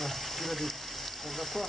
Voilà, tu l'as. On va pas.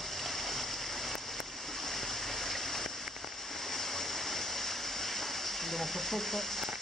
Il est en.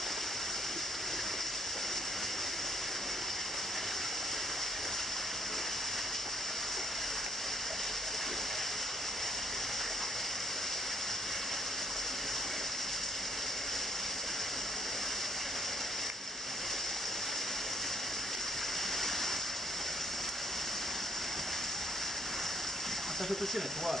la sottrazione è uguale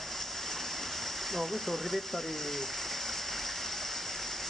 no questo è un ripetta di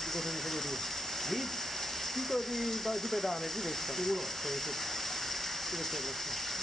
di cosa mi fai tu di? titolo di, di pedane di questa di uno di questa è questa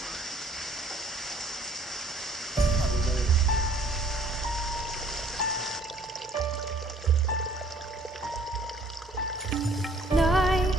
Night,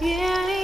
yeah.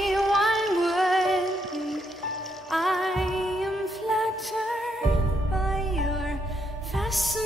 So